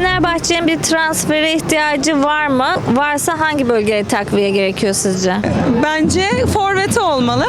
Fenerbahçe'nin bir transfere ihtiyacı var mı? Varsa hangi bölgeye takviye gerekiyor sizce? Bence forveti olmalı.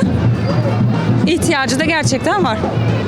İhtiyacı da gerçekten var.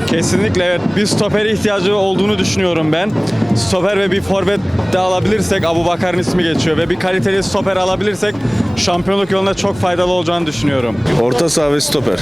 Kesinlikle evet. Bir stopere ihtiyacı olduğunu düşünüyorum ben. Stoper ve bir forvet de alabilirsek Abu Bakar'ın ismi geçiyor ve bir kaliteli stoper alabilirsek şampiyonluk yolunda çok faydalı olacağını düşünüyorum. Orta saha ve stoper.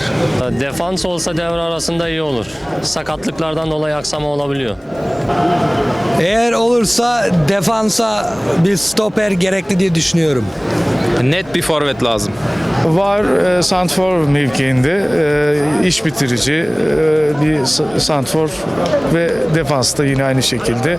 Defans olsa devre arasında iyi olur. Sakatlıklardan dolayı aksama olabiliyor. Eğer olursa defansa bir stoper gerekli diye düşünüyorum. Net bir forvet lazım. Var e, santfor mevkiinde e, iş bitirici e, bir santfor ve defansta yine aynı şekilde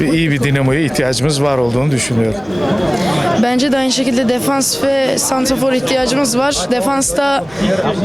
bir, iyi bir dinamoya ihtiyacımız var olduğunu düşünüyorum. Bence de aynı şekilde defans ve santrafor ihtiyacımız var. Defansta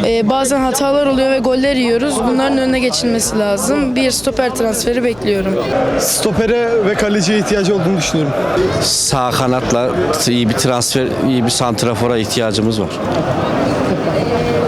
e, bazen hatalar oluyor ve goller yiyoruz. Bunların önüne geçilmesi lazım. Bir stoper transferi bekliyorum. Stopere ve kaleciye ihtiyacı olduğunu düşünüyorum. Sağ kanatla iyi bir transfer, iyi bir santrafora ihtiyacımız var.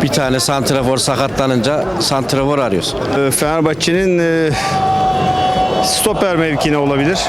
Bir tane santrafor sakatlanınca santrafor arıyoruz. Ee, Fenerbahçe'nin e, stoper mevkine olabilir.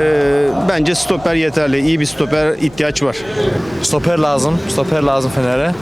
Ee, Bence stoper yeterli. İyi bir stoper ihtiyaç var. Stoper lazım. Stoper lazım Fener'e.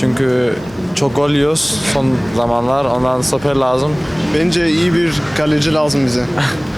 Çünkü çok gol yiyoruz son zamanlar. Ondan stoper lazım. Bence iyi bir kaleci lazım bize.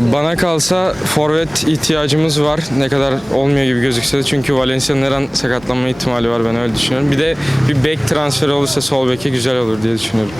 bana kalsa forvet ihtiyacımız var. Ne kadar olmuyor gibi gözükse de çünkü Valencia'nın her an sakatlanma ihtimali var ben öyle düşünüyorum. Bir de bir bek transferi olursa sol beke güzel olur diye düşünüyorum.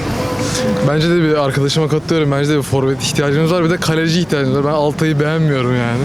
Bence de bir arkadaşıma katılıyorum. Bence de bir forvet ihtiyacımız var. Bir de kaleci ihtiyacımız var. Ben Altay'ı beğenmiyorum yani.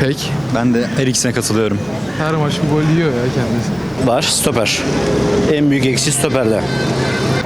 Pek. Ben de her ikisine katılıyorum. Her maç bir gol yiyor ya kendisi. Var stoper. En büyük eksi stoperde.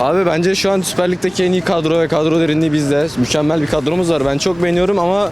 Abi bence şu an Süper Lig'deki en iyi kadro ve kadro derinliği bizde. Mükemmel bir kadromuz var. Ben çok beğeniyorum ama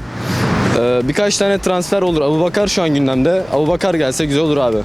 e, birkaç tane transfer olur. Abu Bakar şu an gündemde. Abu Bakar gelse güzel olur abi.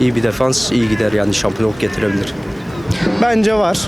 İyi bir defans iyi gider yani şampiyonluk getirebilir. Bence var.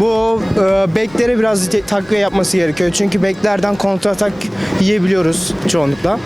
Bu e, beklere biraz te- takviye yapması gerekiyor. Çünkü beklerden kontratak yiyebiliyoruz çoğunlukla.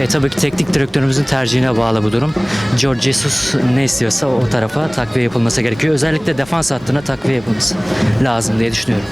E, tabii ki teknik direktörümüzün tercihine bağlı bu durum. George Jesus ne istiyorsa o tarafa takviye yapılması gerekiyor. Özellikle defans hattına takviye yapılması lazım diye düşünüyorum.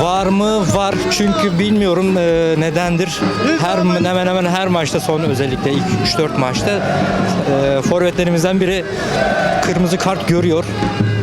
Var mı? Var. Çünkü bilmiyorum e, nedendir. Her hemen hemen her maçta son özellikle ilk 3-4 maçta e, forvetlerimizden biri kırmızı kart görüyor.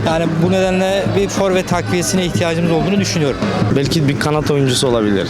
Yani bu nedenle bir forvet takviyesine ihtiyacımız olduğunu düşünüyorum. Belki bir kanat oyuncusu olabilir.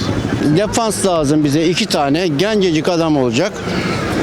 Defans lazım bize iki tane gencecik adam olacak.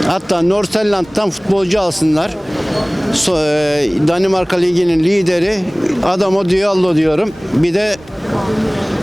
Hatta Norselland'dan futbolcu alsınlar. So- e, Danimarka Ligi'nin lideri Adamo Diallo diyorum. Bir de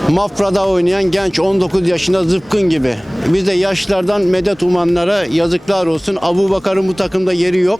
Mafra'da oynayan genç 19 yaşında zıpkın gibi. Biz de yaşlardan medet umanlara yazıklar olsun. Abu Bakar'ın bu takımda yeri yok.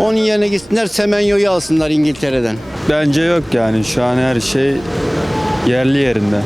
Onun yerine gitsinler Semenyo'yu alsınlar İngiltere'den. Bence yok yani. Şu an her şey yerli yerinde.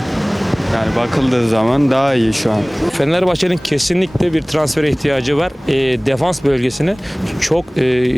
Yani bakıldığı zaman daha iyi şu an. Fenerbahçe'nin kesinlikle bir transfere ihtiyacı var. E, defans bölgesine çok e,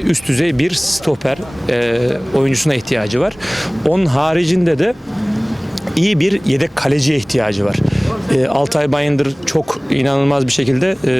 üst düzey bir stoper e, oyuncusuna ihtiyacı var. Onun haricinde de iyi bir yedek kaleciye ihtiyacı var. E, Altay Bayındır çok inanılmaz bir şekilde e,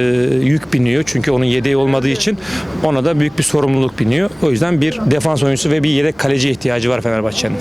yük biniyor. Çünkü onun yedeği olmadığı için ona da büyük bir sorumluluk biniyor. O yüzden bir defans oyuncusu ve bir yedek kaleciye ihtiyacı var Fenerbahçe'nin.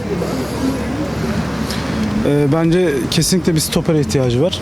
bence kesinlikle bir stopere ihtiyacı var.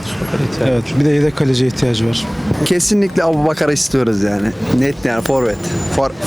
Evet, bir de yedek kaleciye ihtiyacı var. Kesinlikle Abu Bakar'ı istiyoruz yani. Net yani forvet.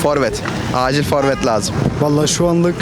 forvet. Acil forvet lazım. Vallahi şu anlık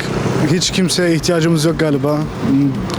hiç kimseye ihtiyacımız yok galiba.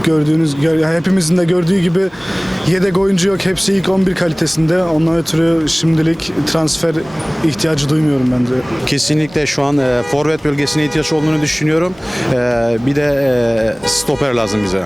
Gördüğünüz, gör- hepimizin de gördüğü gibi yedek oyuncu yok. Hepsi ilk 11 kalitesinde. Ondan ötürü şimdilik transfer ihtiyacı duymuyorum bence. Kesinlikle şu an e, forvet bölgesine ihtiyaç olduğunu düşünüyorum. E, bir de e, stoper lazım bize.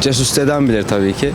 Jesus Deden bilir tabii ki.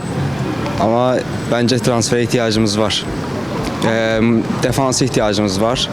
Ama bence transfere ihtiyacımız var. E, defansa ihtiyacımız var.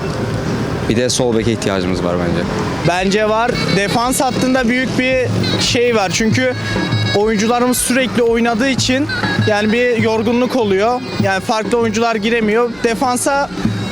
Bir de sol beke ihtiyacımız var bence. Bence var. Defans hattında büyük bir şey var. Çünkü oyuncularımız sürekli oynadığı için yani bir yorgunluk oluyor. Yani farklı oyuncular giremiyor. Defansa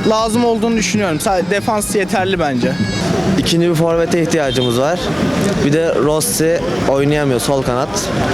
lazım olduğunu düşünüyorum. Sadece defans yeterli bence. İkinci bir forvete ihtiyacımız var. Bir de Rossi oynayamıyor sol kanat.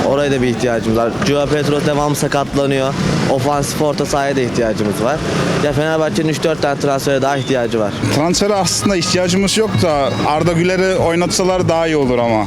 Oraya da bir ihtiyacımız var. Joao Pedro devamlı sakatlanıyor. Ofansif orta sahaya da ihtiyacımız var. Ya Fenerbahçe'nin 3-4 tane transfere daha ihtiyacı var. Transfere aslında ihtiyacımız yok da Arda Güler'i oynatsalar daha iyi olur ama.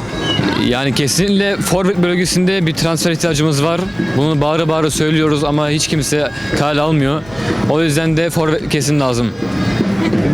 Yani kesinlikle forvet bölgesinde bir transfer ihtiyacımız var. Bunu bağıra bağıra söylüyoruz ama hiç kimse kale almıyor. O yüzden de forvet kesin lazım.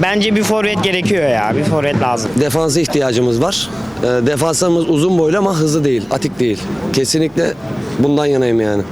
Bence bir forvet gerekiyor ya. Bir forvet lazım. Defansa ihtiyacımız var. Ee, Defansımız uzun boylu ama hızlı değil, atik değil. Kesinlikle bundan yanayım yani.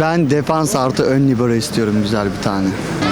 Ben defans artı ön libero istiyorum güzel bir tane.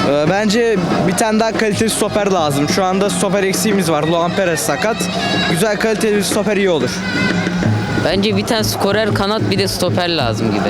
Ee, Bence bir tane daha kaliteli stoper lazım. Şu anda stoper eksiğimiz var. Luan Perez sakat. Güzel kaliteli bir stoper iyi olur. Bence bir tane skorer kanat bir de stoper lazım gibi.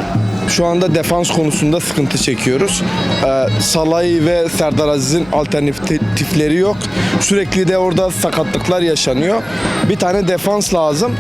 Şu anda defans konusunda sıkıntı çekiyoruz. Ee, Salay ve Serdar Aziz'in alternatifleri yok. Sürekli de orada sakatlıklar yaşanıyor. Bir tane defans lazım.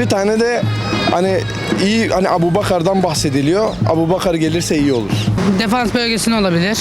Bir tane de hani iyi hani Abu Bakar'dan bahsediliyor. Abu Bakar gelirse iyi olur. Defans bölgesine olabilir.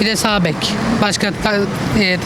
Bir de sağ bek. Başka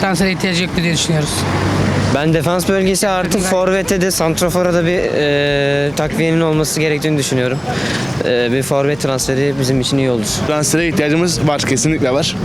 transfer ihtiyacı yok diye düşünüyoruz. Ben defans bölgesi artı forvete de santrafora da bir e, takviyenin olması gerektiğini düşünüyorum. E, bir forvet transferi bizim için iyi olur. Transfere ihtiyacımız var, kesinlikle var.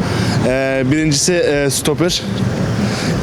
Ee, birincisi e, stoper.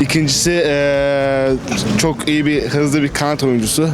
İkincisi e, çok iyi bir, hızlı bir kanat oyuncusu.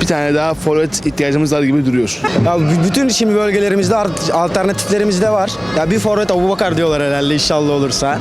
Bir tane daha forvet ihtiyacımız var gibi duruyor. Ya bütün şimdi bölgelerimizde alternatiflerimiz de var. Ya bir forvet Abubakar diyorlar herhalde inşallah olursa.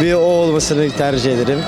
Bir o olmasını tercih ederim.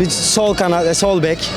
Bir sol kanat, sol bek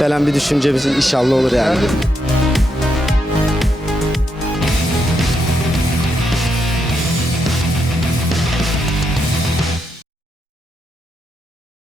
falan bir düşüncemiz inşallah olur yani.